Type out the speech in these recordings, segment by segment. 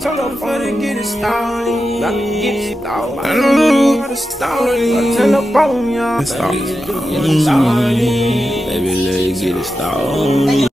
Turn up phone and get it started. To get it started. I don't know how to start it. Turn up phone, y'all. Get it started. Baby, let's get it started.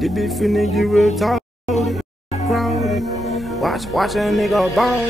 This bitch finna get real crowded. Watch, watch a nigga ball.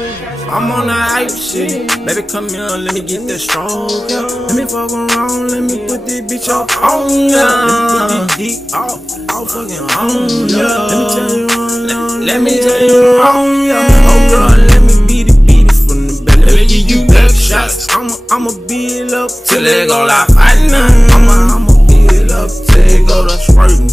I'm on that hype shit. Baby, come here, let me get that strong. Yeah. Let me fuck around, let me put this bitch up on ya. Let me put this dick off, off fucking on ya. Let me tell you on Let me tell you on oh, ya. Oh girl, let me beat it, beat it from the back. Let me give you back shots. I'ma, I'ma beat it up till it go like fighting. I'ma, I'ma beat it up till it go to squirting.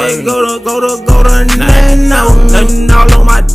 Hey, go to, go to, go to nothing,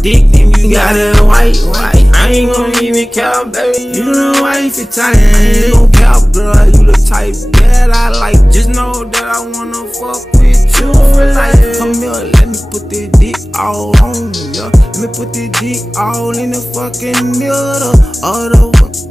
dick, and you got it white, white. I ain't gonna even care, baby. You know wifey type, I ain't gon' care, girl. You the type that I like. Just know that I wanna fuck with you for life. Come here, let me put this dick all on ya. Let me put this dick all in the fucking middle of the,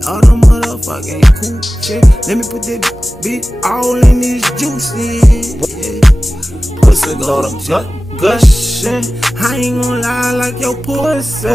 of the motherfucking coochie. Let me put this bitch all in this juicy. Yeah. Pussy go to gushing. I ain't gon' lie like your pussy.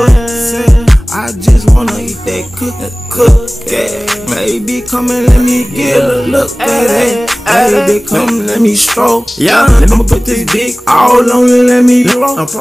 I just wanna eat that cookie, cookie. Baby, come and let me get a look at it. Baby, come let me stroke. Yeah, let me put this dick all on you. Let me roll. Let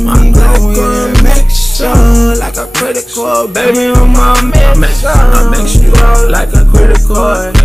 me go and make sure like a credit card, baby. On my make sure I make sure like a credit card.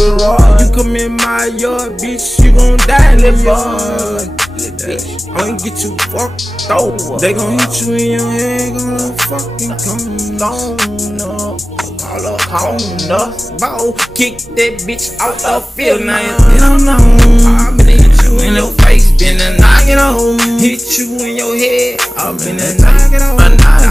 Stupid. You come in my yard, bitch, you gon' die in the yard. Bitch, I ain't get you fucked over. They gon' hit you in your head, gonna fucking come down up. Call up Honda, ball, kick that bitch out the field. Now you don't know. I'm gonna hit you in your face, been a knock on. Hit you in your head, I'm been a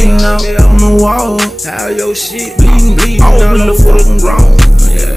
brain out on the wall. How your shit bleeding, bleeding all over the fucking ground. Yeah.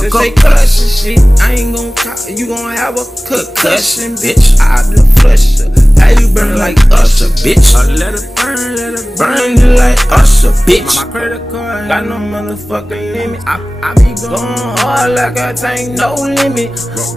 If they cussin' shit, I ain't gon' call you gon' have a concussion, bitch. I the flusher. How you burn like Usher, bitch? I let it burn, let it burn you like Usher, bitch. My credit card got no motherfucking limit. I, I be going hard like I ain't no limit.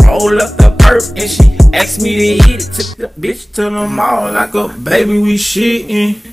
Roll up the perp and she asked me to hit it. Took the bitch to the mall like a baby, we shittin'.